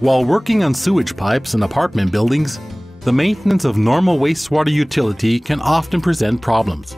While working on sewage pipes in apartment buildings, the maintenance of normal wastewater utility can often present problems.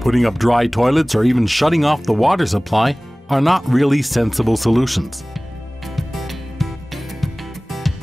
Putting up dry toilets or even shutting off the water supply are not really sensible solutions.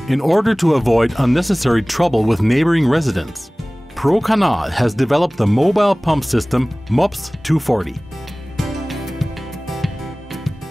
In order to avoid unnecessary trouble with neighboring residents, ProKanal has developed the mobile pump system MOPS 240.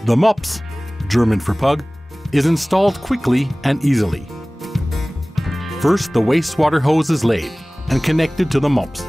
The MOPS, German for pug, is installed quickly and easily. First, the wastewater hose is laid and connected to the MOPS.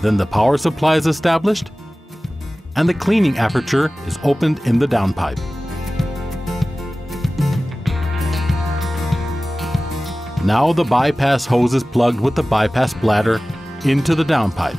Then the power supply is established and the cleaning aperture is opened in the downpipe. Now the bypass hose is plugged with the bypass bladder into the downpipe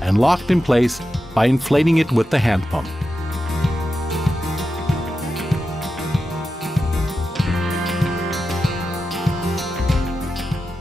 and locked in place by inflating it with the hand pump.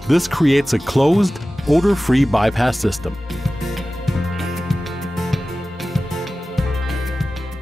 This creates a closed, odor-free bypass system.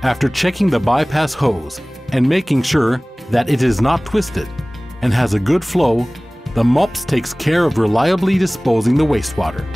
After checking the bypass hose and making sure that it is not twisted and has a good flow, the MOPS takes care of reliably disposing the wastewater.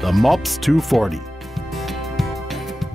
The MOPS 240,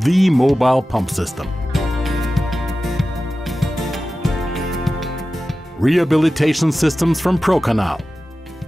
the mobile pump system. Rehabilitation systems from ProKanal.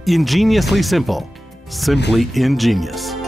Ingeniously simple, simply ingenious.